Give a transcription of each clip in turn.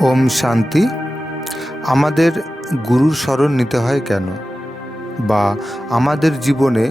ওম শান্তি। আমাদের গুরুর স্মরণ নিতে হয় কেন? বা আমাদের জীবনে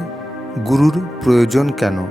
গুরুর প্রয়োজন কেন?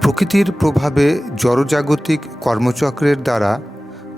প্রকৃতির প্রভাবে জড়জাগতিক কর্মচক্রের দ্বারা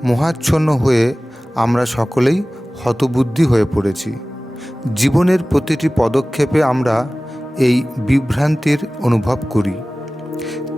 মোহাচ্ছন্ন হয়ে আমরা সকলেই হতবুদ্ধি হয়ে পড়েছি। জীবনের প্রতিটি পদক্ষেপে আমরা এই বিভ্রান্তির অনুভব করি।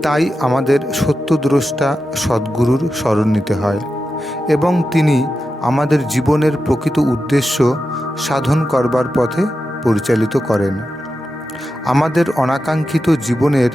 তাই আমাদের সত্যদ্রষ্টা সদ্গুরুর স্মরণ নিতে হয়। এবং তিনি আমাদের জীবনের প্রকৃত উদ্দেশ্য সাধন করবার পথে পরিচালিত করেন। আমাদের অনাকাঙ্ক্ষিত জীবনের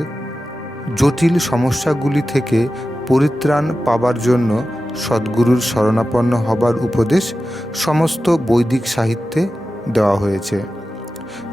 জটিল সমস্যাগুলি থেকে পরিত্রাণ পাবার জন্য সদ্গুরুর শরণাপন্ন হবার উপদেশ সমস্ত বৈদিক সাহিত্যে দেওয়া হয়েছে।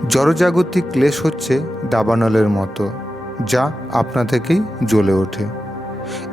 জড়জাগতিক ক্লেশ হচ্ছে দাবানলের মতো, যা আপনা থেকেই জ্বলে ওঠে।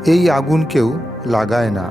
এই আগুন কেউ লাগায় না।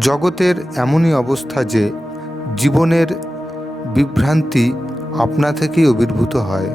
জগতের এমনই অবস্থা যে জীবনের বিভ্রান্তি আপনা থেকেই আবির্ভূত হয়।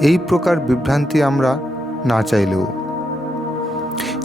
এই প্রকার বিভ্রান্তি আমরা না চাইলেও।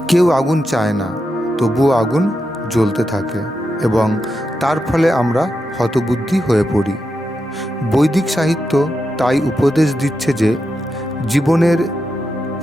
কেউ আগুন চায় না, তবুও আগুন জ্বলতে থাকে এবং তার ফলে আমরা হতবুদ্ধি হয়ে পড়ি। বৈদিক সাহিত্য তাই উপদেশ দিচ্ছে যে জীবনের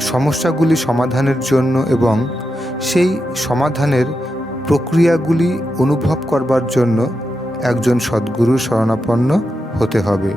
সমস্যাগুলি সমাধানের জন্য এবং সেই সমাধানের প্রক্রিয়াগুলি অনুভব করবার জন্য একজন সদ্গুরুর শরণাপন্ন হতে হবে।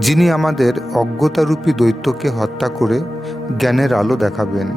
যিনি আমাদের অজ্ঞতারূপী দৈত্যকে হত্যা করে জ্ঞানের আলো দেখাবেন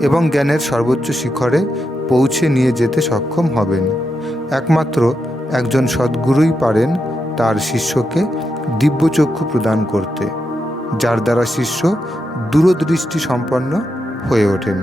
এবং জ্ঞানের সর্বোচ্চ শিখরে পৌঁছে নিয়ে যেতে সক্ষম হবেন। একমাত্র একজন সদ্গুরুই পারেন তার শিষ্যকে দিব্যচক্ষু প্রদান করতে, যার দ্বারা শিষ্য দূরদৃষ্টি সম্পন্ন হয়ে ওঠেন।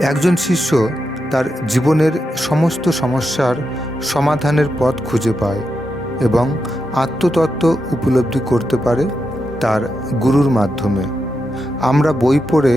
একজন শিষ্য তার জীবনের সমস্ত সমস্যার সমাধানের পথ খুঁজে পায় এবং আত্মতত্ত্ব উপলব্ধি করতে পারে তার গুরুর মাধ্যমে। আমরা বই পড়ে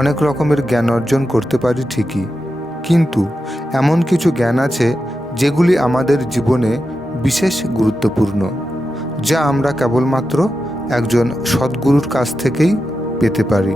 অনেক রকমের জ্ঞান অর্জন করতে পারি ঠিকই, কিন্তু এমন কিছু জ্ঞান আছে যেগুলি আমাদের জীবনে বিশেষ গুরুত্বপূর্ণ, যা আমরা কেবলমাত্র একজন সদ্গুরুর কাছ থেকেই পেতে পারি।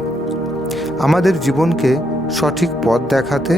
আমাদের জীবনকে সঠিক পথ দেখাতে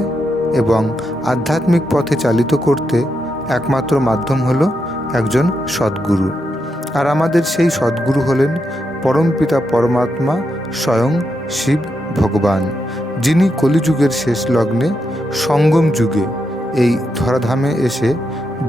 এবং আধ্যাত্মিক পথে চালিত করতে একমাত্র মাধ্যম হলো একজন সদ্গুরু। আর আমাদের সেই সদ্গুরু হলেন পরমপিতা পরমাত্মা স্বয়ং শিব ভগবান, যিনি কলিযুগের শেষ লগ্নে সঙ্গম যুগে এই ধরাধামে এসে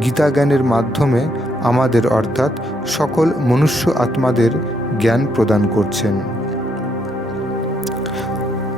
গীতা জ্ঞানের মাধ্যমে আমাদের অর্থাৎ সকল মনুষ্য আত্মাদের জ্ঞান প্রদান করছেন।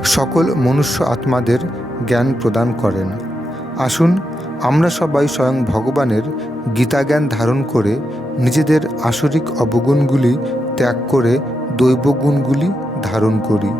সকল মনুষ্য আত্মাদের জ্ঞান প্রদান করেন। আসুন, আমরা সবাই স্বয়ং ভগবানের গীতাজ্ঞান ধারণ করে নিজেদের আসরিক অবগুণগুলি ত্যাগ করে দৈবগুণগুলি ধারণ করি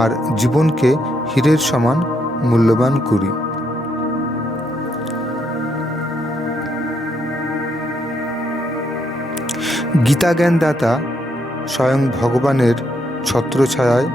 আর জীবনকে হীরের সমান মূল্যবান করি। গীতাজ্ঞানদাতা স্বয়ং ভগবানের ছত্রছায়ায়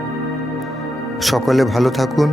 সকলে ভালো থাকুন।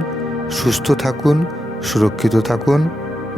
সুস্থ থাকুন সুরক্ষিত থাকুন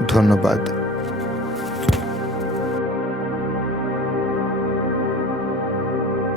ধন্যবাদ।